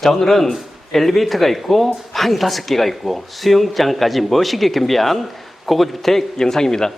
자, 오늘은 엘리베이터가 있고 방이 다섯 개가 있고 수영장까지 멋있게 겸비한 고급주택 영상입니다.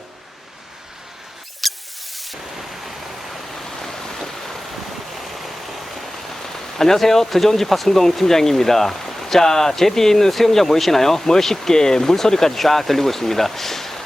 안녕하세요. 집 박승동 팀장입니다. 자, 제 뒤에 있는 수영장 보이시나요? 멋있게 물소리까지 쫙 들리고 있습니다.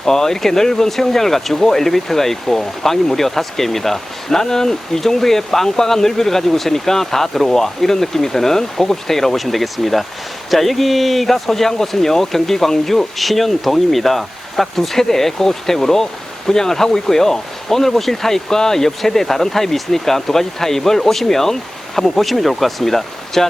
어, 이렇게 넓은 수영장을 갖추고 엘리베이터가 있고 방이 무려 다섯 개입니다. 나는 이 정도의 빵빵한 넓이를 가지고 있으니까 다 들어와. 이런 느낌이 드는 고급주택이라고 보시면 되겠습니다. 자, 여기가 소재한 곳은요, 경기 광주 신현동입니다. 딱 두 세대 고급주택으로 분양을 하고 있고요. 오늘 보실 타입과 옆 세대 다른 타입이 있으니까 두 가지 타입을 오시면 한번 보시면 좋을 것 같습니다. 자,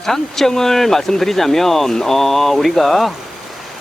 장점을 말씀드리자면, 어, 우리가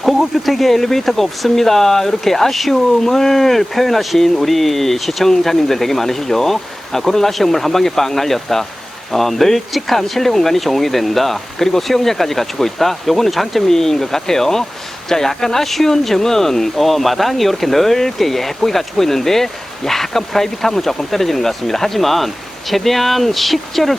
고급 주택에 엘리베이터가 없습니다. 이렇게 아쉬움을 표현하신 우리 시청자님들 되게 많으시죠. 아, 그런 아쉬움을 한 방에 빵 날렸다. 어, 널찍한 실내 공간이 제공이 된다. 그리고 수영장까지 갖추고 있다. 요거는 장점인 것 같아요. 자, 약간 아쉬운 점은, 어, 마당이 이렇게 넓게 예쁘게 갖추고 있는데 약간 프라이빗함은 조금 떨어지는 것 같습니다. 하지만 최대한 식재를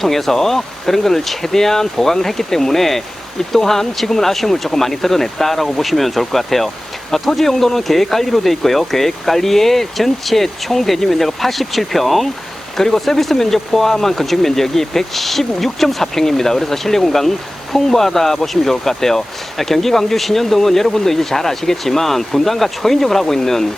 통해서 그런 거를 최대한 보강을 했기 때문에 이 또한 지금은 아쉬움을 조금 많이 드러냈다라고 보시면 좋을 것 같아요. 어, 토지 용도는 계획 관리로 되어 있고요. 계획 관리의 전체 총 대지 면적은 87평. 그리고 서비스 면적 포함한 건축 면적이 116.4평입니다. 그래서 실내 공간 풍부하다 보시면 좋을 것 같아요. 경기 광주 신현동은 여러분도 이제 잘 아시겠지만 분당과 초인접을 하고 있는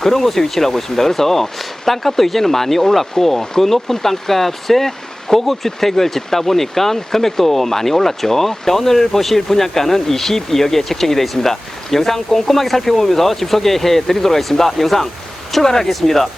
그런 곳에 위치를 하고 있습니다. 그래서 땅값도 이제는 많이 올랐고 그 높은 땅값에 고급 주택을 짓다 보니까 금액도 많이 올랐죠. 자, 오늘 보실 분양가는 22억에 책정이 되어 있습니다. 영상 꼼꼼하게 살펴보면서 집 소개해 드리도록 하겠습니다. 영상 출발하겠습니다.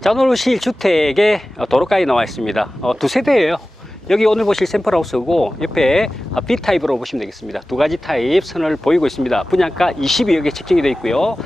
자, 오늘 보실 주택의 도로가에 나와 있습니다. 어, 두 세대예요. 여기 오늘 보실 샘플 하우스고 옆에 B타입으로 보시면 되겠습니다. 두 가지 타입 선을 보이고 있습니다. 분양가 22억에 책정이 되어 있고요.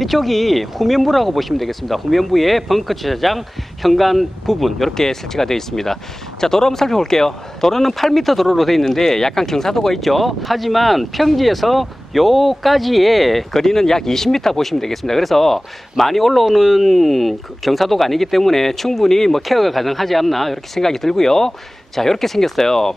이쪽이 후면부라고 보시면 되겠습니다. 후면부에 벙커 주차장 현관 부분 이렇게 설치가 되어 있습니다. 자, 도로 한번 살펴볼게요. 도로는 8m 도로로 되어 있는데 약간 경사도가 있죠. 하지만 평지에서 요까지의 거리는 약 20m 보시면 되겠습니다. 그래서 많이 올라오는 그 경사도가 아니기 때문에 충분히 뭐 케어가 가능하지 않나 이렇게 생각이 들고요. 자, 이렇게 생겼어요.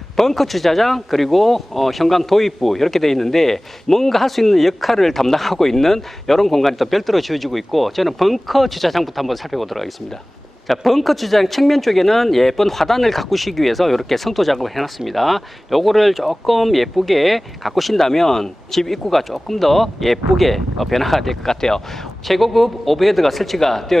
벙커 주차장 그리고 어, 현관 도입부 이렇게 되어 있는데 뭔가 할 수 있는 역할을 담당하고 있는 이런 공간이 또 별도로 지어지고 있고 저는 벙커 주차장부터 한번 살펴보도록 하겠습니다. 자, 벙커 주차장 측면 쪽에는 예쁜 화단을 가꾸시기 위해서 이렇게 성토 작업을 해놨습니다. 요거를 조금 예쁘게 가꾸신다면 집 입구가 조금 더 예쁘게 어, 변화가 될 것 같아요. 최고급 오버헤드가 설치가 되어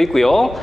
있고요.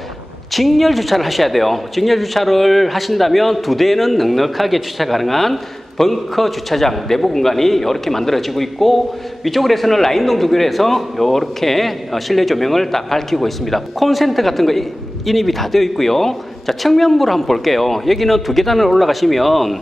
직렬 주차를 하셔야 돼요. 직렬 주차를 하신다면 두 대는 넉넉하게 주차 가능한 벙커 주차장 내부 공간이 이렇게 만들어지고 있고 위쪽으로 해서는 라인동 두개로 해서 이렇게 어, 실내 조명을 딱 밝히고 있습니다. 콘센트 같은 거 이- 인입이 다 되어 있고요. 자 측면부를 한번 볼게요. 여기는 두 계단을 올라가시면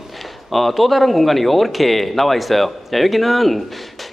어, 또 다른 공간이 이렇게 나와 있어요. 자, 여기는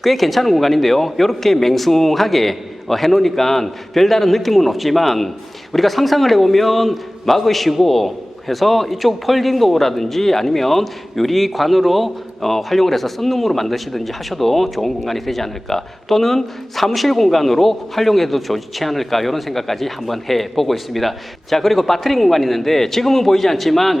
꽤 괜찮은 공간인데요. 이렇게 맹숭하게 어, 해놓으니까 별다른 느낌은 없지만 우리가 상상을 해보면 막으시고 해서 이쪽 폴딩 도어라든지 아니면 유리관으로 어, 활용을 해서 썬룸으로 만드시든지 하셔도 좋은 공간이 되지 않을까? 또는 사무실 공간으로 활용해도 좋지 않을까? 이런 생각까지 한번 해보고 있습니다. 자 그리고 바트리 공간이 있는데 지금은 보이지 않지만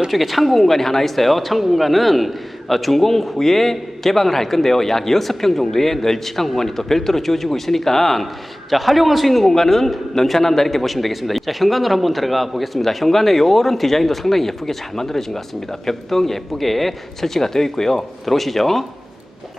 이쪽에 창고 공간이 하나 있어요. 창고 공간은 어, 준공 후에 개방을 할 건데요. 약 6평 정도의 널찍한 공간이 또 별도로 주어지고 있으니까 자 활용할 수 있는 공간은 넘쳐난다 이렇게 보시면 되겠습니다. 자 현관으로 한번 들어가 보겠습니다. 현관에 이런 디자인도 상당히 예쁘게 잘 만들어진 것 같습니다. 벽등 예쁘게 설치가 되어 있고요. 들어오시죠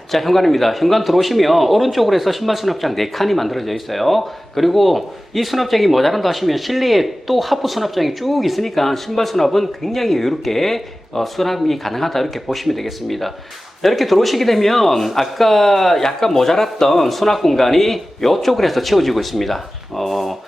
자, 현관입니다. 현관 들어오시면 오른쪽으로 해서 신발 수납장 4칸이 만들어져 있어요. 그리고 이 수납장이 모자란다 하시면 실내에 또 하부 수납장이 쭉 있으니까 신발 수납은 굉장히 여유롭게 어, 수납이 가능하다 이렇게 보시면 되겠습니다. 이렇게 들어오시게 되면 아까 약간 모자랐던 수납 공간이 이쪽으로 해서 채워지고 있습니다. 어,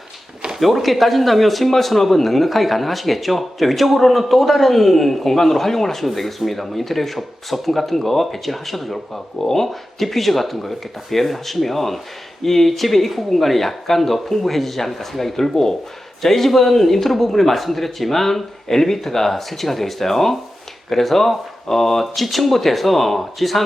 이렇게 따진다면 신발 수납은 넉넉하게 가능하시겠죠? 저 위쪽으로는 또 다른 공간으로 활용을 하셔도 되겠습니다. 뭐 인테리어 소- 소품 같은 거 배치를 하셔도 좋을 것 같고, 디퓨저 같은 거 이렇게 딱 배열을 하시면 이 집의 입구 공간이 약간 더 풍부해지지 않을까 생각이 들고, 자, 이 집은 인트로 부분에 말씀드렸지만 엘리베이터가 설치가 되어 있어요. 그래서 어, 지층부터 해서 지상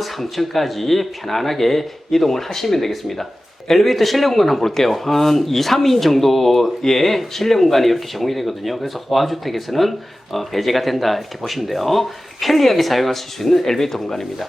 3층까지 편안하게 이동을 하시면 되겠습니다. 엘리베이터 실내 공간 한번 볼게요. 한 2, 3인 정도의 실내 공간이 이렇게 제공이 되거든요. 그래서 호화주택에서는 어, 배제가 된다 이렇게 보시면 돼요. 편리하게 사용하실 수 있는 엘리베이터 공간입니다.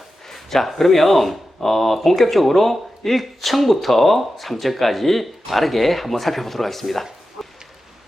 자, 그러면 어, 본격적으로 1층부터 3층까지 빠르게 한번 살펴보도록 하겠습니다.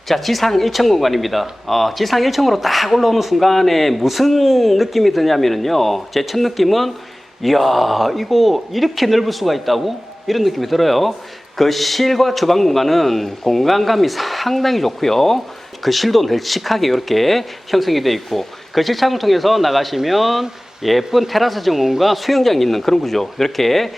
자, 지상 1층 공간입니다. 어, 지상 1층으로 딱 올라오는 순간에 무슨 느낌이 드냐면요. 제 첫 느낌은, 이야, 이거 이렇게 넓을 수가 있다고? 이런 느낌이 들어요. 거실과 주방 공간은 공간감이 상당히 좋고요. 거실도 널찍하게 이렇게 형성이 되어 있고, 거실 창을 통해서 나가시면 예쁜 테라스 정원과 수영장이 있는 그런 구조 이렇게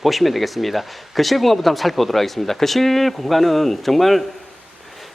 보시면 되겠습니다. 거실 공간부터 한번 살펴보도록 하겠습니다. 거실 공간은 정말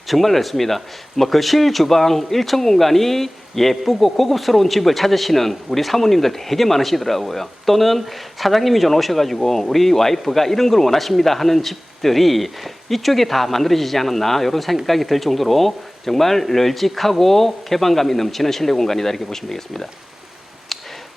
정말 넓습니다. 뭐 거실 주방 1층 공간이 예쁘고 고급스러운 집을 찾으시는 우리 사모님들 되게 많으시더라고요. 또는 사장님이 전화 오셔가지고 우리 와이프가 이런 걸 원하십니다 하는 집들이 이쪽에 다 만들어지지 않았나 이런 생각이 들 정도로 정말 널찍하고 개방감이 넘치는 실내 공간이다 이렇게 보시면 되겠습니다.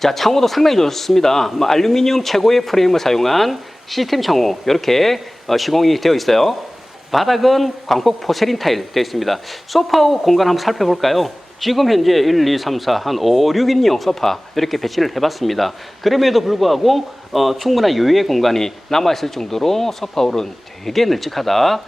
자, 창호도 상당히 좋습니다. 뭐 알루미늄 최고의 프레임을 사용한 시스템 창호 이렇게 어, 시공이 되어 있어요. 바닥은 광폭 포세린 타일 되어 있습니다. 소파 공간 한번 살펴볼까요? 지금 현재 1, 2, 3, 4, 한 5, 6인용 소파 이렇게 배치를 해봤습니다. 그럼에도 불구하고 어, 충분한 여유의 공간이 남아있을 정도로 소파홀은 되게 널찍하다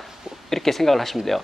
이렇게 생각을 하시면 돼요.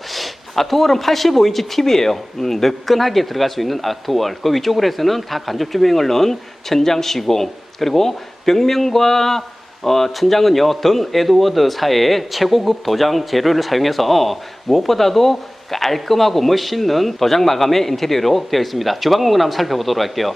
아트월은 85인치 TV예요. 음, 느끈하게 들어갈 수 있는 아트월. 그 위쪽으로 해서는 다 간접 조명을 넣은 천장 시공. 그리고 벽면과 어, 천장은요, 던 에드워드 사의 최고급 도장 재료를 사용해서 무엇보다도 깔끔하고 멋있는 도장 마감의 인테리어로 되어 있습니다. 주방 공간 한번 살펴보도록 할게요.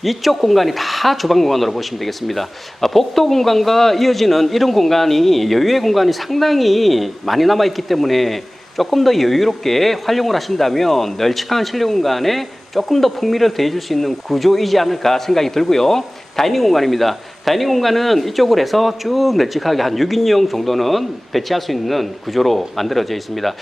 이쪽 공간이 다 주방 공간으로 보시면 되겠습니다. 아, 복도 공간과 이어지는 이런 공간이 여유의 공간이 상당히 많이 남아 있기 때문에 조금 더 여유롭게 활용을 하신다면 널찍한 실내 공간에 조금 더 풍미를 더해줄 수 있는 구조이지 않을까 생각이 들고요. 다이닝 공간입니다. 다이닝 공간은 이쪽으로 해서 쭉 널찍하게 한 6인용 정도는 배치할 수 있는 구조로 만들어져 있습니다.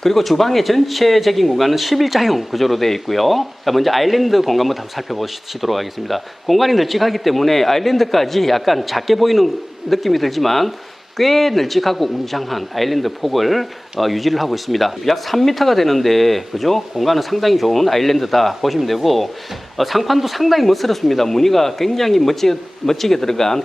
그리고 주방의 전체적인 공간은 11자형 구조로 되어 있고요. 자, 먼저 아일랜드 공간부터 한번 살펴보시도록 하겠습니다. 공간이 널찍하기 때문에 아일랜드까지 약간 작게 보이는 느낌이 들지만 꽤 널찍하고 웅장한 아일랜드 폭을 어, 유지를 하고 있습니다. 약 3m가 되는데, 그죠? 공간은 상당히 좋은 아일랜드다 보시면 되고, 어, 상판도 상당히 멋스럽습니다. 무늬가 굉장히 멋지, 멋지게 들어간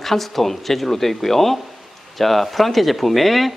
칸스톤 재질로 되어 있고요. 자, 프랑케 제품의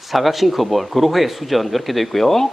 사각 싱크볼, 그로해 수전 이렇게 되어 있고요.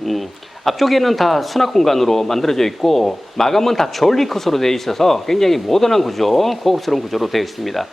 음, 앞쪽에는 다 수납 공간으로 만들어져 있고 마감은 다 졸리 컷으로 되어 있어서 굉장히 모던한 구조, 고급스러운 구조로 되어 있습니다.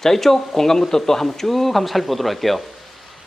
자, 이쪽 공간부터 또 한번 쭉 한번 살펴보도록 할게요.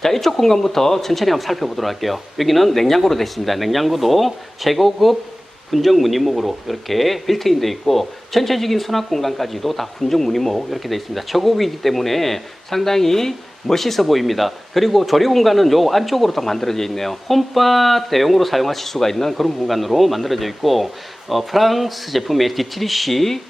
자, 이쪽 공간부터 천천히 한번 살펴보도록 할게요. 여기는 냉장고로 되어 있습니다. 냉장고도 최고급 훈정 무늬목으로 이렇게 빌트인 되어 있고 전체적인 수납 공간까지도 다 훈정 무늬목 이렇게 되어 있습니다. 초급이기 때문에 상당히 멋있어 보입니다. 그리고 조리 공간은 요 안쪽으로 딱 만들어져 있네요. 홈바 대용으로 사용하실 수가 있는 그런 공간으로 만들어져 있고 어, 프랑스 제품의 디트리시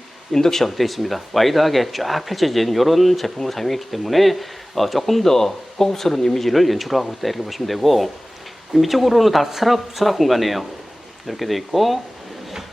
인덕션 되어 있습니다. 와이드하게 쫙 펼쳐진 이런 제품을 사용했기 때문에 어, 조금 더 고급스러운 이미지를 연출하고 있다 이렇게 보시면 되고 위쪽으로는 다 수납, 수납 공간이에요. 이렇게 되어 있고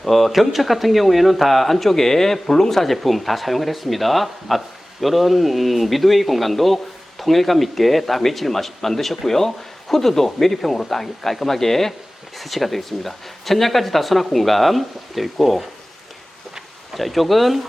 어, 경첩 같은 경우에는 다 안쪽에 불롱사 제품 다 사용을 했습니다. 아, 이런 음, 미드웨이 공간도 통일감 있게 딱 매치를 마시, 만드셨고요. 후드도 메리평으로 딱 깔끔하게 설치가 되어 있습니다. 천장까지 다 수납 공간 되어 있고 자 이쪽은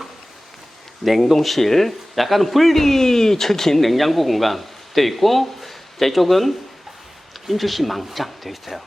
냉동실 약간은 분리적인 냉장고 공간 되어 있고 자 이쪽은 인출식 망장 되어 있어요.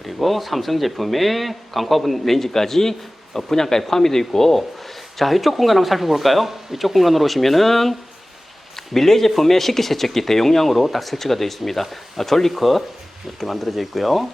그리고 삼성 제품의 광화분 렌즈까지 어, 분양가에 포함이 되어 있고 자 이쪽 공간 한번 살펴볼까요? 이쪽 공간으로 오시면은 밀레 제품의 식기세척기 대용량으로 딱 설치가 되어 있습니다. 아, 졸리컷 이렇게 만들어져 있고요.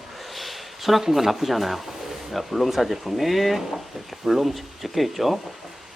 수납 공간 나쁘지 않아요. 자, 블롬사 제품에 이렇게 블롬 적혀 있죠.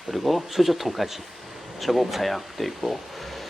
그리고 수저통까지 최고급 사양 되어 있고.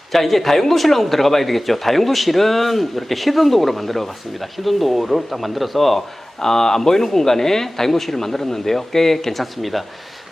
자, 이제 다용도실로 한번 들어가 봐야 되겠죠. 다용도실은 이렇게 히든도어로 만들어 봤습니다. 히든도어를 딱 만들어서 아, 안 보이는 공간에 다용도실을 만들었는데요. 꽤 괜찮습니다.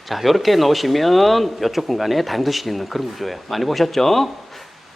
자, 이렇게 넣으시면 이쪽 공간에 다용도실이 있는 그런 구조예요. 많이 보셨죠?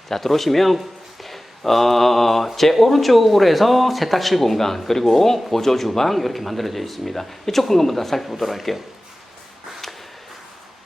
자, 들어오시면 어, 제 오른쪽으로 해서 세탁실 공간 그리고 보조 주방 이렇게 만들어져 있습니다. 이쪽 공간부터 살펴보도록 할게요.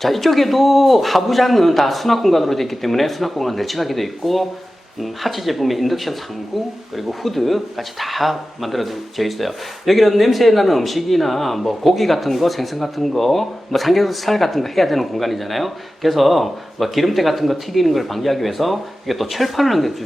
자, 이쪽에도 하부장은 다 수납 공간으로 되어 있기 때문에 수납 공간 널찍하게 되어 있고, 음, 하체 제품에 인덕션 상구, 그리고 후드까지 다 만들어져 있어요. 여기는 냄새 나는 음식이나 뭐 고기 같은 거, 생선 같은 거, 뭐 삼겹살 같은 거 해야 되는 공간이잖아요. 그래서 뭐 기름때 같은 거 튀기는 걸 방지하기 위해서 이게 또 철판을 남겨주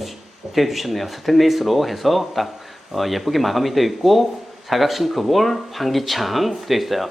셨네요. 스테인레스로 해서 딱 어, 예쁘게 마감이 되어 있고, 사각 싱크볼, 환기창 되어 있어요.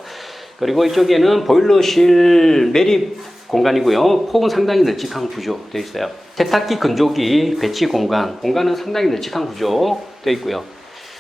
그리고 이쪽에는 보일러실 매립 공간이고요. 폭은 상당히 널찍한 구조 되어 있어요. 세탁기 건조기 배치 공간, 공간은 상당히 널찍한 구조 되어 있고요.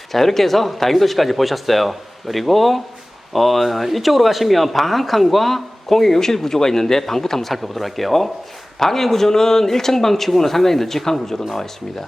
자, 이렇게 해서 다용도실까지 보셨어요. 그리고 어, 이쪽으로 가시면 방 한 칸과 공용 욕실 구조가 있는데 방부터 한번 살펴보도록 할게요. 방의 구조는 1층 방 치고는 상당히 널찍한 구조로 나와 있습니다.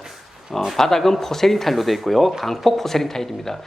어, 바닥은 포세린 타일로 되어 있고요. 강폭 포세린 타일입니다.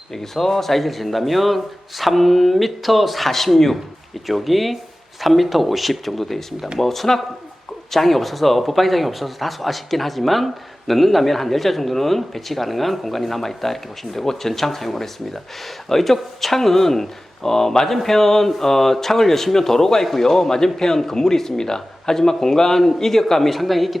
여기서 사이즈를 재다면 3m 46 이쪽이 3m 50 정도 되어 있습니다. 뭐 수납장이 없어서 붙박이장이 없어서 다소 아쉽긴 하지만 넣는다면 한 10자 정도는 배치 가능한 공간이 남아 있다 이렇게 보시면 되고 전창 사용을 했습니다. 어, 이쪽 창은 어, 맞은편 어, 창을 여시면 도로가 있고요. 맞은편 건물이 있습니다. 하지만 공간 이격감이 상당히 있기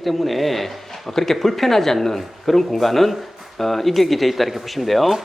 때문에 어, 그렇게 불편하지 않는 그런 공간은 어, 이격이 되어 있다 이렇게 보시면 돼요.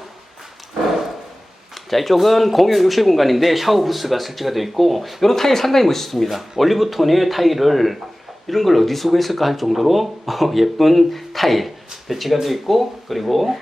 자, 이쪽은 공용 욕실 공간인데 샤워 부스가 설치가 되어 있고, 이런 타일 상당히 멋있습니다. 올리브 톤의 타일을 이런 걸 어디서 구했을까 할 정도로 예쁜 타일 배치가 되어 있고, 그리고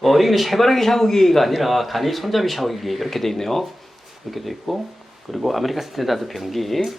어, 여기는 해바라기 샤워기가 아니라 간이 손잡이 샤워기 이렇게 되어 있네요. 이렇게 되어 있고, 그리고 아메리카 스탠다드 변기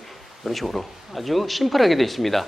이런 식으로 아주 심플하게 되어 있습니다.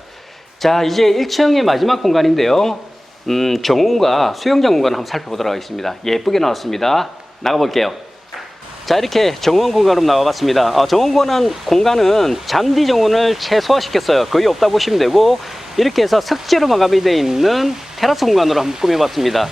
자, 이제 1층의 마지막 공간인데요. 음, 정원과 수영장 공간을 한번 살펴보도록 하겠습니다. 예쁘게 나왔습니다. 나가볼게요. 자 이렇게 정원 공간으로 나와봤습니다. 어, 정원 공간, 공간은 잔디 정원을 최소화시켰어요. 거의 없다 보시면 되고 이렇게 해서 석재로 마감이 되어 있는 테라스 공간으로 한번 꾸며봤습니다.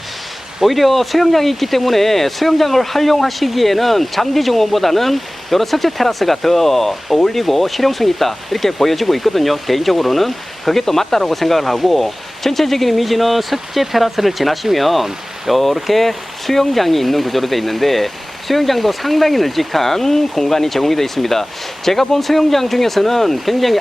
오히려 수영장이 있기 때문에 수영장을 활용하시기에는 잔디 정원보다는 이런 석재 테라스가 더 어울리고 실용성이 있다 이렇게 보여지고 있거든요. 개인적으로는 그게 또 맞다라고 생각을 하고 전체적인 이미지는 석재 테라스를 지나시면 이렇게 수영장이 있는 구조로 되어 있는데 수영장도 상당히 널찍한 공간이 제공이 되어 있습니다. 제가 본 수영장 중에서는 굉장히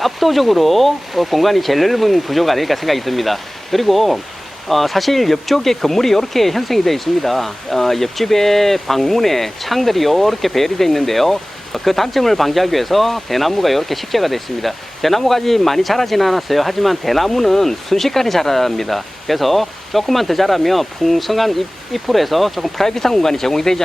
압도적으로 어, 공간이 제일 넓은 구조가 아닐까 생각이 듭니다. 그리고 어, 사실 옆쪽에 건물이 이렇게 형성이 되어 있습니다. 어, 옆집의 방문에 창들이 이렇게 배열이 되어 있는데요. 그 단점을 방지하기 위해서 대나무가 이렇게 식재가 되어 있습니다. 대나무가 아직 많이 자라지는 않았어요. 하지만 대나무는 순식간에 자랍니다. 그래서 조금만 더 자라면 풍성한 잎, 잎으로 해서 조금 프라이빗한 공간이 제공이 되지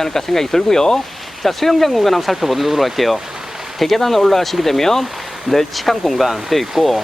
않을까 생각이 들고요. 자, 수영장 공간 한번 살펴보도록 할게요. 대계단을 올라가시게 되면 널찍한 공간 되어 있고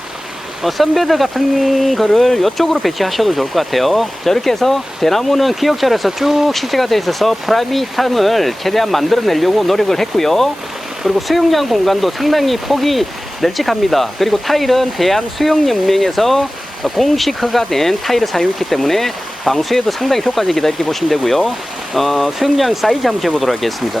어, 선베드 같은 거를 이쪽으로 배치하셔도 좋을 것 같아요. 자, 이렇게 해서 대나무는 기역자로서 쭉 식재가 되어 있어서 프라이빗함을 최대한 만들어내려고 노력을 했고요. 그리고 수영장 공간도 상당히 폭이 널찍합니다. 그리고 타일은 대한수영연맹에서 공식 허가된 타일을 사용했기 때문에 방수에도 상당히 효과적이다 이렇게 보시면 되고요. 어, 수영장 사이즈 한번 재보도록 하겠습니다.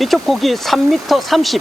이쪽 폭이 3m 30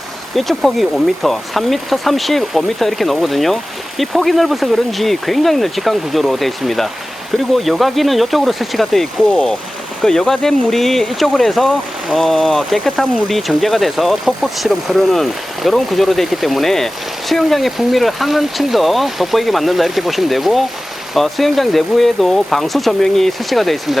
이쪽 폭이 5m, 3m, 35m 이렇게 나오거든요. 이 폭이 넓어서 그런지 굉장히 널찍한 구조로 되어 있습니다. 그리고 여과기는 이쪽으로 설치가 되어 있고 그 여과된 물이 이쪽으로 해서 어, 깨끗한 물이 정제가 돼서 폭포수처럼 흐르는 이런 구조로 되어 있기 때문에 수영장의 풍미를 한층 더 돋보이게 만든다 이렇게 보시면 되고 어, 수영장 내부에도 방수 조명이 설치가 되어 있습니다.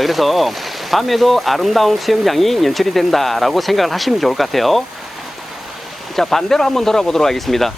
그래서 밤에도 아름다운 수영장이 연출이 된다라고 생각을 하시면 좋을 것 같아요. 자, 반대로 한번 돌아보도록 하겠습니다.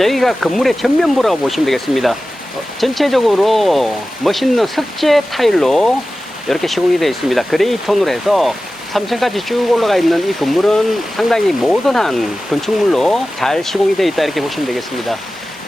여기가 건물의 전면부라고 보시면 되겠습니다. 어, 전체적으로 멋있는 석재 타일로 이렇게 시공이 되어 있습니다. 그레이 톤으로 해서 3층까지 쭉 올라가 있는 이 건물은 상당히 모던한 건축물로 잘 시공이 되어 있다 이렇게 보시면 되겠습니다.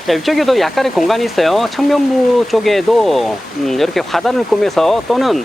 자, 이쪽에도 약간의 공간이 있어요. 측면부 쪽에도 음, 이렇게 화단을 꾸며서 또는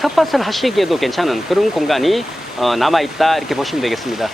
텃밭을 하시기에도 괜찮은 그런 공간이 어, 남아 있다 이렇게 보시면 되겠습니다.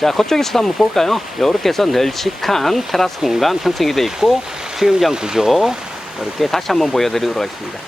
자, 그쪽에서도 한번 볼까요? 이렇게 해서 널찍한 테라스 공간 형성이 되어 있고 수영장 구조 이렇게 다시 한번 보여드리도록 하겠습니다.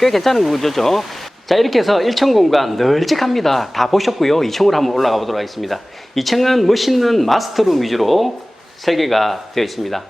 꽤 괜찮은 구조죠. 자, 이렇게 해서 1층 공간 널찍합니다. 다 보셨고요. 2층으로 한번 올라가 보도록 하겠습니다. 2층은 멋있는 마스터룸 위주로 설계가 되어 있습니다.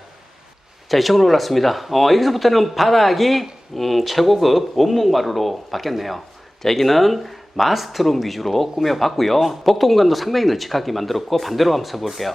자, 2층으로 올랐습니다. 어, 여기서부터는 바닥이 음, 최고급 원목 마루로 바뀌었네요. 자, 여기는 마스터룸 위주로 꾸며봤고요. 복도 공간도 상당히 널찍하게 만들었고 반대로 한번 써볼게요.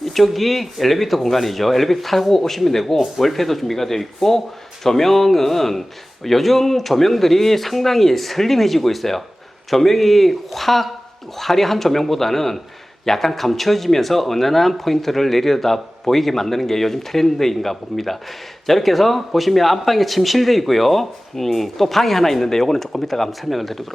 이쪽이 엘리베이터 공간이죠. 엘리베이터 타고 오시면 되고 월패도 준비가 되어 있고 조명은 요즘 조명들이 상당히 슬림해지고 있어요. 조명이 확 화려한 조명보다는 약간 감춰지면서 은은한 포인트를 내려다 보이게 만드는 게 요즘 트렌드인가 봅니다. 자, 이렇게 해서 보시면 안방에 침실도 있고요. 음, 또 방이 하나 있는데 요거는 조금 이따가 한번 설명을 드리도록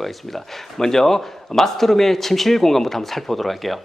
하겠습니다. 먼저 마스터룸의 침실 공간부터 한번 살펴보도록 할게요.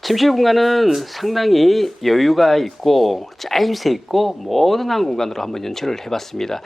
침실 공간은 상당히 여유가 있고 짜임새 있고 모던한 공간으로 한번 연출을 해봤습니다.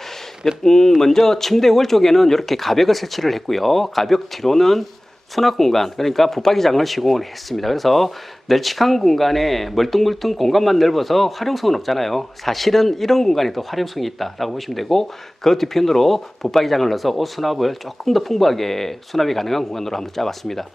음, 먼저 침대 월 쪽에는 이렇게 가벽을 설치를 했고요. 가벽 뒤로는 수납 공간, 그러니까 붙박이장을 시공을 했습니다. 그래서 널찍한 공간에 멀뚱멀뚱 공간만 넓어서 활용성은 없잖아요. 사실은 이런 공간이 더 활용성이 있다라고 보시면 되고 그 뒤편으로 붙박이장을 넣어서 옷 수납을 조금 더 풍부하게 수납이 가능한 공간으로 한번 짜봤습니다.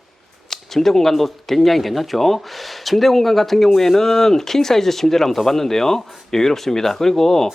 침대 공간도 굉장히 괜찮죠. 침대 공간 같은 경우에는 킹 사이즈 침대를 한번 더 봤는데요. 여유롭습니다. 그리고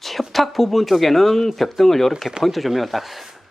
협탁 부분 쪽에는 벽등을 이렇게 포인트 조명을 딱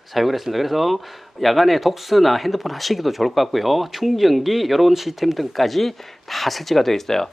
사용을 했습니다. 그래서 야간에 독서나 핸드폰 하시기도 좋을 것 같고요. 충전기 이런 시스템 등까지 다 설치가 되어 있어요.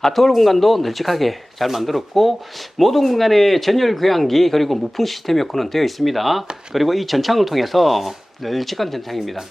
아트홀 공간도 널찍하게 잘 만들었고 모든 공간에 전열 교환기 그리고 무풍 시스템 효과는 되어 있습니다. 그리고 이 전창을 통해서 널찍한 전창입니다.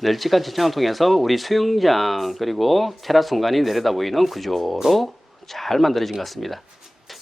널찍한 전창을 통해서 우리 수영장 그리고 테라스 공간이 내려다 보이는 구조로 잘 만들어진 것 같습니다.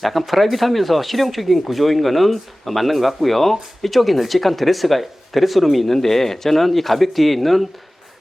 약간 프라이빗하면서 실용적인 구조인 거는 맞는 것 같고요. 이쪽에 널찍한 드레스가 드레스룸이 있는데 저는 이 가벽 뒤에 있는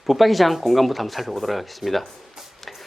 붙박이장 공간부터 한번 살펴보도록 하겠습니다.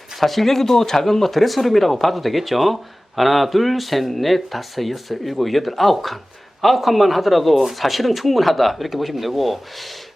사실 여기도 작은 뭐 드레스룸이라고 봐도 되겠죠. 하나, 둘, 셋, 넷, 다섯, 여섯, 일곱, 여덟, 아홉 칸. 아홉 칸만 하더라도 사실은 충분하다. 이렇게 보시면 되고,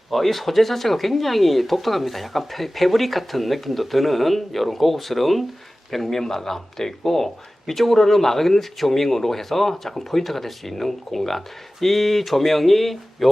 어, 이 소재 자체가 굉장히 독특합니다. 약간 페, 패브릭 같은 느낌도 드는 이런 고급스러운 벽면 마감 되어 있고, 위쪽으로는 마그네틱 조명으로 해서 조금 포인트가 될 수 있는 공간. 이 조명이 요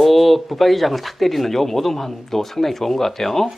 붙박이장을 탁 때리는 요 모듬함도 상당히 좋은 것 같아요.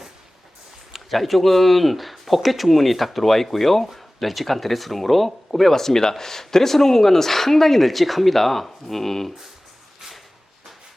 자, 이쪽은 포켓 중문이 딱 들어와 있고요. 널찍한 드레스룸으로 꾸며봤습니다. 드레스룸 공간은 상당히 널찍합니다. 음,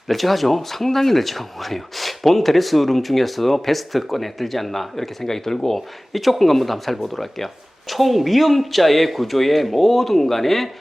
널찍하죠? 상당히 널찍한 공간이에요. 본 드레스룸 중에서 베스트 꺼내 들지 않나 이렇게 생각이 들고 이쪽 공간부터 한번 살펴보도록 할게요. 총 미음자의 구조의 모든 공간에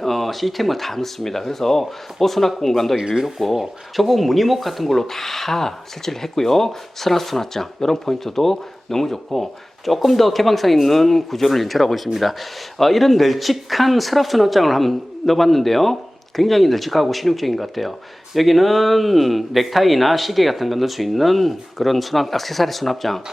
어, 시스템을 다 넣습니다. 그래서 옷수납 공간도 여유롭고 저거 무늬목 같은 걸로 다 설치를 했고요. 수납 수납장 이런 포인트도 너무 좋고 조금 더 개방성 있는 구조를 연출하고 있습니다. 어, 이런 널찍한 서랍 수납장을 한번 넣어봤는데요. 굉장히 널찍하고 실용적인 것 같아요. 여기는 넥타이나 시계 같은 거 넣을 수 있는 그런 수납, 액세서리 수납장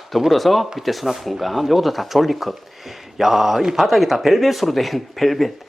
더불어서 밑에 수납 공간 이것도 다 졸리컷. 야, 이 바닥이 다 벨벳으로 된 벨벳.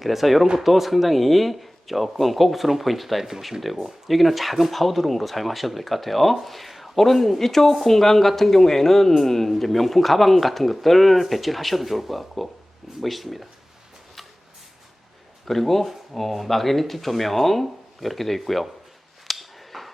그래서 이런 것도 상당히 조금 고급스러운 포인트다 이렇게 보시면 되고 여기는 작은 파우더룸으로 사용하셔도 될 것 같아요. 오른 이쪽 공간 같은 경우에는 명품 가방 같은 것들 배치를 하셔도 좋을 것 같고 멋있습니다. 그리고 어, 마그네틱 조명 이렇게 되어 있고요.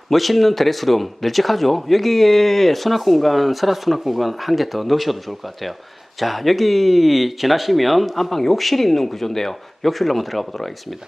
멋있는 드레스룸 널찍하죠. 여기에 수납 공간, 서랍 수납 공간 한 개 더 넣으셔도 좋을 것 같아요. 자, 여기 지나시면 안방 욕실이 있는 구조인데요. 욕실로 한번 들어가 보도록 하겠습니다.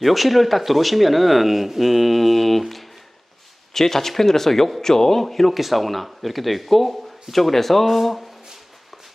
욕실을 딱 들어오시면은, 음, 제 좌측 편으로 해서 욕조, 히노키 사우나, 이렇게 되어 있고, 이쪽으로 해서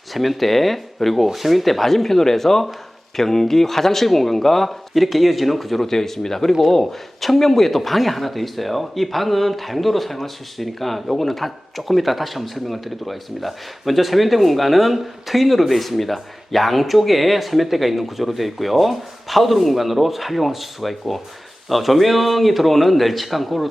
세면대, 그리고 세면대 맞은편으로 해서 변기 화장실 공간과 이렇게 이어지는 구조로 되어 있습니다. 그리고 측면부에 또 방이 하나 더 있어요. 이 방은 다용도로 사용할 수 있으니까 요거는 다 조금 이따 다시 한번 설명을 드리도록 하겠습니다. 먼저 세면대 공간은 트윈으로 되어 있습니다. 양쪽에 세면대가 있는 구조로 되어 있고요. 파우더 공간으로 활용할 수가 있고 어, 조명이 들어오는 널찍한 고를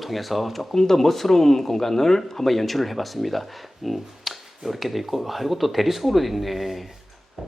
통해서 조금 더 멋스러운 공간을 한번 연출을 해봤습니다. 음, 이렇게 돼 있고 아, 이것도 대리석으로 돼 있네.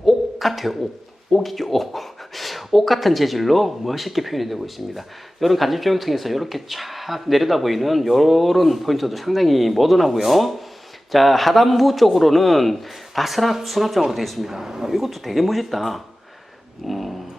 옥 같아요. 옥. 옥이죠, 옥. 옥 같은 재질로 멋있게 표현이 되고 있습니다. 이런 간접 조명을 통해서 이렇게 촥 내려다 보이는 이런 포인트도 상당히 모던하고요. 자, 하단부 쪽으로는 다 수납, 수납장으로 되어 있습니다. 어, 이것도 되게 멋있다. 음,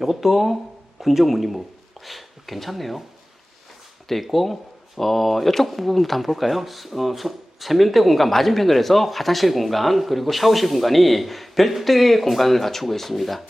이것도 군정 무늬목. 괜찮네요. 되어 있고, 어, 이쪽 부분부터 한번 볼까요? 어, 수- 세면대 공간 맞은편으로 해서 화장실 공간 그리고 샤워실 공간이 별도의 공간을 갖추고 있습니다.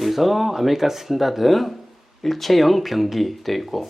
여기서 아메리칸 스탠다드 일체형 변기 되어 있고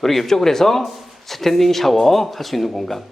그리고 이쪽으로 해서 스탠딩 샤워 할 수 있는 공간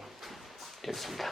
되어 있습니다.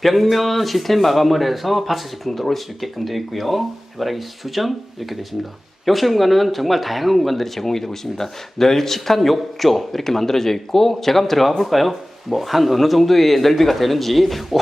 벽면 시스템 마감을 해서 바스 제품도 올수 있게끔 되어 있고요. 해바라기 수전 이렇게 되어 있습니다. 욕실 공간은 정말 다양한 공간들이 제공이 되고 있습니다. 널찍한 욕조 이렇게 만들어져 있고 제가 한번 들어가 볼까요? 뭐 한 어느 정도의 넓이가 되는지 오,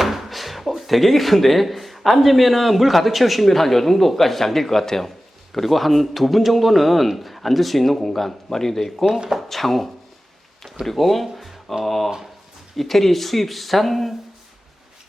어, 되게 깊은데 앉으면은 물 가득 채우시면 한 요 정도까지 잠길 것 같아요. 그리고 한 두 분 정도는 앉을 수 있는 공간 마련이 되어 있고 창호 그리고 어, 이태리 수입산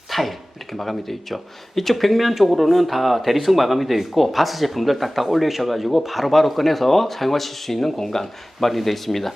타일 이렇게 마감이 되어 있죠. 이쪽 벽면 쪽으로는 다 대리석 마감이 되어 있고 바스 제품들 딱딱 올리셔가지고 바로바로 꺼내서 사용하실 수 있는 공간 마련이 되어 있습니다.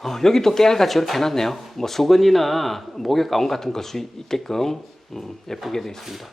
어, 여기도 깨알같이 이렇게 해놨네요. 뭐 수건이나 목욕 가운 같은 거수 있게끔 음, 예쁘게 되어 있습니다.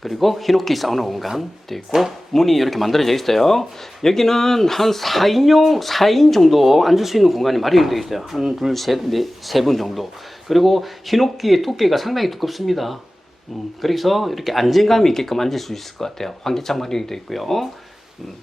그리고 히노키 사우나 공간 되어 있고 문이 이렇게 만들어져 있어요. 여기는 한 4인용 4인 정도 앉을 수 있는 공간이 마련이 되어 있어요. 한 둘, 셋, 넷, 세분 정도. 그리고 히노키의 두께가 상당히 두껍습니다. 음, 그래서 이렇게 안정감이 있게끔 앉을 수 있을 것 같아요. 환기창 마련이 되어 있고요. 음.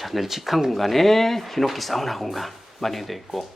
자, 널찍한 공간에 히노키 사우나 공간 마련이 되어 있고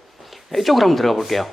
이쪽으로 한번 들어가 볼게요.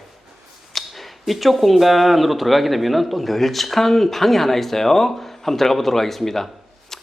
이쪽 공간으로 들어가게 되면 또 널찍한 방이 하나 있어요. 한번 들어가 보도록 하겠습니다.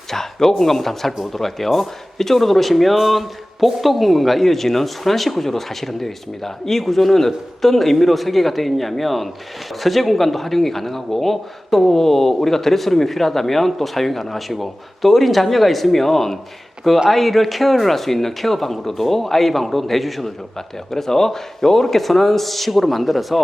자, 요 공간부터 한번 살펴보도록 할게요. 이쪽으로 들어오시면 복도 공간과 이어지는 순환식 구조로 사실은 되어 있습니다. 이 구조는 어떤 의미로 설계가 되어 있냐면 서재 공간도 활용이 가능하고 또 우리가 드레스룸이 필요하다면 또 사용이 가능하시고 또 어린 자녀가 있으면 그 아이를 케어를 할 수 있는 케어방으로도 아이 방으로 내주셔도 좋을 것 같아요. 그래서 이렇게 순환식으로 만들어서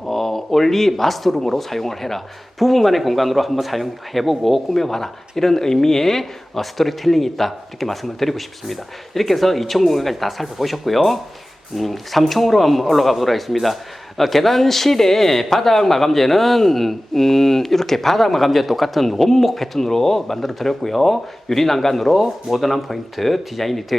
어, 올리 마스터룸으로 사용을 해라. 부부만의 공간으로 한번 사용해보고 꾸며봐라. 이런 의미의 어, 스토리텔링이 있다. 이렇게 말씀을 드리고 싶습니다. 이렇게 해서 2층 공간까지 다 살펴보셨고요. 음, 3층으로 한번 올라가 보도록 하겠습니다. 어, 계단실의 바닥 마감재는 음, 이렇게 바닥 마감재 똑같은 원목 패턴으로 만들어 드렸고요. 유리 난간으로 모던한 포인트 디자인이 되어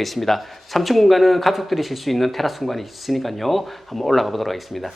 있습니다. 3층 공간은 가족들이 쉴 수 있는 테라스 공간이 있으니까요. 한번 올라가 보도록 하겠습니다.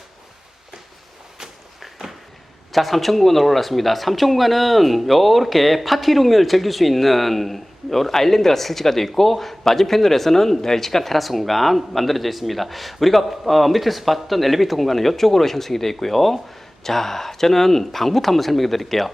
자, 3층 공간으로 올랐습니다. 3층 공간은 이렇게 파티룸을 즐길 수 있는 요 아일랜드가 설치가 되어 있고 맞은편으로서는 널찍한 테라스 공간 만들어져 있습니다. 우리가 어, 밑에서 봤던 엘리베이터 공간은 이쪽으로 형성이 되어 있고요. 자, 저는 방부터 한번 설명해 드릴게요.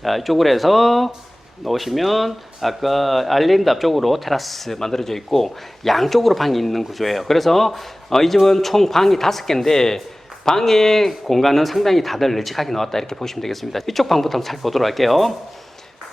자, 이쪽으로 해서 놓으시면 아까 아일랜드 앞쪽으로 테라스 만들어져 있고 양쪽으로 방이 있는 구조예요. 그래서 어, 이 집은 총 방이 다섯 개인데 방의 공간은 상당히 다들 널찍하게 나왔다 이렇게 보시면 되겠습니다. 이쪽 방부터 한번 살펴보도록 할게요.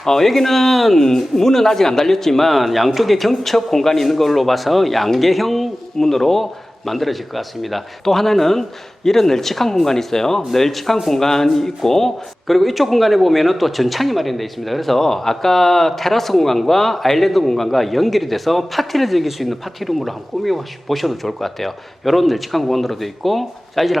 어, 여기는 문은 아직 안 달렸지만 양쪽에 경첩 공간이 있는 걸로 봐서 양계형 문으로 만들어질 것 같습니다. 또 하나는 이런 널찍한 공간이 있어요. 널찍한 공간이 있고 그리고 이쪽 공간에 보면은 또 전창이 마련되어 있습니다. 그래서 아까 테라스 공간과 아일랜드 공간과 연결이 돼서 파티를 즐길 수 있는 파티룸으로 한번 꾸며 보셔도 좋을 것 같아요. 이런 널찍한 공간으로 되어 있고 사이즈를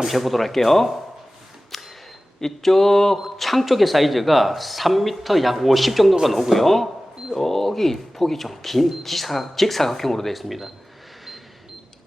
한번 재보도록 할게요. 이쪽 창 쪽의 사이즈가 3m 약 50 정도가 나오고요. 여기 폭이 좀긴 직사, 직사각형으로 되어 있습니다.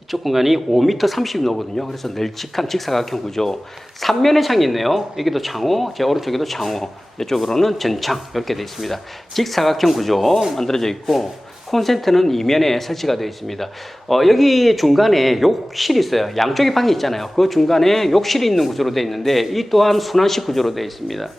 이쪽 공간이 5m 30 나오거든요. 그래서 널찍한 직사각형 구조. 3면의 창이 있네요. 여기도 창호, 제 오른쪽에도 창호, 이쪽으로는 전창 이렇게 되어 있습니다. 직사각형 구조 만들어져 있고 콘센트는 이면에 설치가 되어 있습니다. 어, 여기 중간에 욕실이 있어요. 양쪽에 방이 있잖아요. 그 중간에 욕실이 있는 구조로 되어 있는데 이 또한 순환식 구조로 되어 있습니다.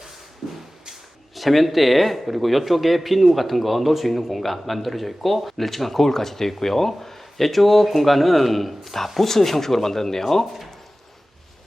세면대 그리고 이쪽에 비누 같은 거 넣을 수 있는 공간 만들어져 있고 널찍한 거울까지 되어 있고요. 이쪽 공간은 다 부스 형식으로 만들었네요.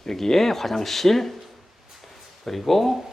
여기에 화장실 그리고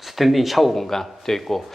스탠딩 샤워 공간 되어 있고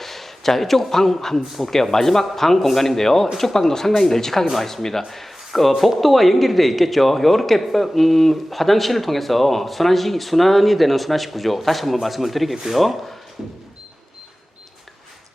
자 이쪽 방 한번 볼게요. 마지막 방 공간인데요. 이쪽 방도 상당히 널찍하게 나와 있습니다. 그 복도와 연결이 되어 있겠죠. 이렇게 음, 화장실을 통해서 순환식 순환이 되는 순환식 구조 다시 한번 말씀을 드리겠고요.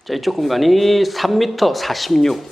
자, 이쪽 공간이 3m 46,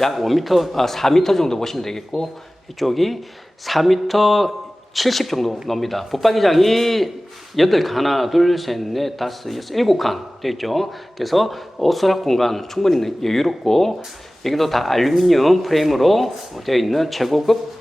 약 5m, 아, 4m 정도 보시면 되겠고, 이쪽이 4m 70 정도 놉니다. 붙박이장이 8칸, 하나, 둘, 셋, 넷, 다섯, 여섯, 일곱 칸 되어 있죠. 그래서 옷수납 공간 충분히 여유롭고, 여기도 다 알루미늄 프레임으로 되어 있는 최고급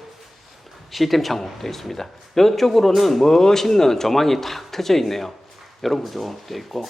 시스템 창호 되어 있습니다. 이쪽으로는 멋있는 조망이 탁 트져 있네요. 이런 구조 되어 있고,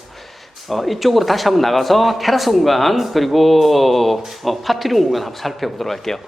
어, 이쪽으로 다시 한번 나가서 테라스 공간 그리고 어, 파티룸 공간 한번 살펴보도록 할게요.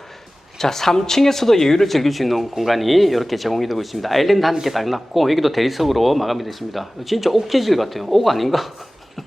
자, 3층에서도 여유를 즐길 수 있는 공간이 이렇게 제공이 되고 있습니다. 아일랜드 한 개딱 놨고 여기도 대리석으로 마감이 되어 있습니다. 진짜 옥 재질 같아요. 옥 아닌가?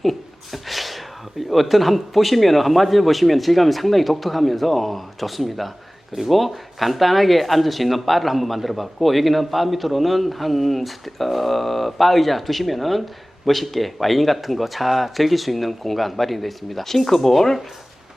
어떤 한 보시면 한 마디 보시면 질감이 상당히 독특하면서 좋습니다. 그리고 간단하게 앉을 수 있는 바를 한번 만들어 봤고 여기는 바 밑으로는 한 어, 바 의자 두시면은 멋있게 와인 같은 거 차 즐길 수 있는 공간 마련되어 있습니다. 싱크볼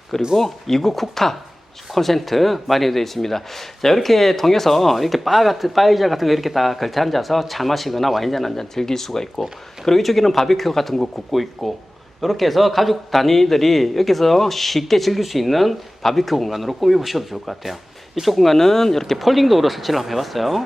그리고 이구 쿡탑 콘센트 마련되어 있습니다. 자 이렇게 통해서 이렇게 바 같은 바 의자 같은 거 이렇게 다 걸터 앉아서 차 마시거나 와인잔 한 잔 즐길 수가 있고 그리고 이쪽에는 바비큐 같은 거 굽고 있고 이렇게 해서 가족 단위들이 여기서 쉽게 즐길 수 있는 바비큐 공간으로 꾸며보셔도 좋을 것 같아요. 이쪽 공간은 이렇게 폴딩 도어로 설치를 한번 해봤어요.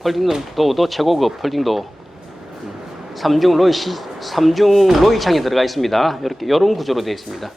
폴딩 도어도 최고급 폴딩 도어. 음, 삼중 로이 시, 삼중 로이 창이 들어가 있습니다. 이렇게 이런 구조로 되어 있습니다.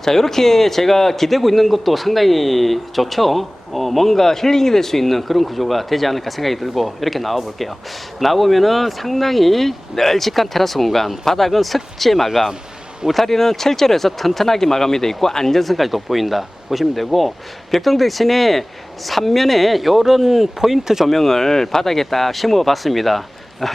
자, 이렇게 제가 기대고 있는 것도 상당히 좋죠. 어, 뭔가 힐링이 될 수 있는 그런 구조가 되지 않을까 생각이 들고 이렇게 나와 볼게요. 나오면은 상당히 널찍한 테라스 공간, 바닥은 석재 마감, 울타리는 철제로 해서 튼튼하게 마감이 되어 있고 안전성까지 돋보인다 보시면 되고 벽등 대신에 삼면에 이런 포인트 조명을 바닥에 딱 심어 봤습니다. 어,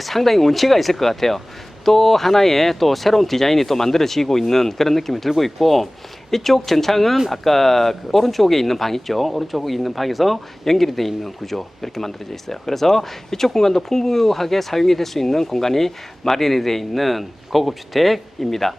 상당히 운치가 있을 것 같아요. 또 하나의 또 새로운 디자인이 또 만들어지고 있는 그런 느낌이 들고 있고 이쪽 전창은 아까 그 오른쪽에 있는 방 있죠? 오른쪽에 있는 방에서 연결이 되어 있는 구조 이렇게 만들어져 있어요. 그래서 이쪽 공간도 풍부하게 사용이 될 수 있는 공간이 마련이 되어 있는 고급 주택입니다.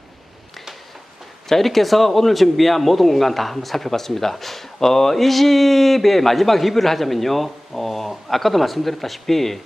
자 이렇게 해서 오늘 준비한 모든 공간 다 한번 살펴봤습니다. 어, 이 집의 마지막 리뷰를 하자면요. 어, 아까도 말씀드렸다시피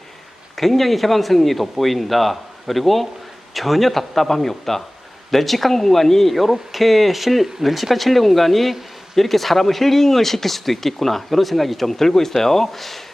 굉장히 개방성이 돋보인다. 그리고 전혀 답답함이 없다 널찍한 공간이 이렇게 실, 널찍한 실내 공간이 이렇게 사람을 힐링을 시킬 수도 있겠구나. 이런 생각이 좀 들고 있어요.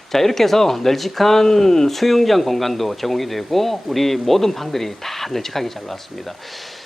자 이렇게 해서 널찍한 수영장 공간도 제공이 되고 우리 모든 방들이 다 널찍하게 잘 나왔습니다.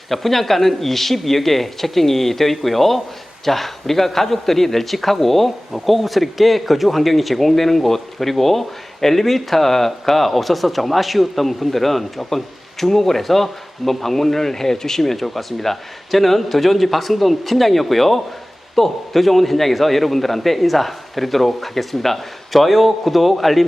자, 분양가는 22억에 책정이 되어 있고요. 자, 우리가 가족들이 널찍하고 고급스럽게 거주 환경이 제공되는 곳, 그리고 엘리베이터가 없어서 조금 아쉬웠던 분들은 조금 주목을 해서 한번 방문을 해 주시면 좋을 것 같습니다. 저는 더 좋은 집 박승돈 팀장이었고요. 또 더 좋은 현장에서 여러분들한테 인사드리도록 하겠습니다. 좋아요, 구독, 알림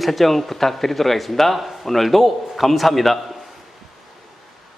설정 부탁드리도록 하겠습니다. 오늘도 감사합니다.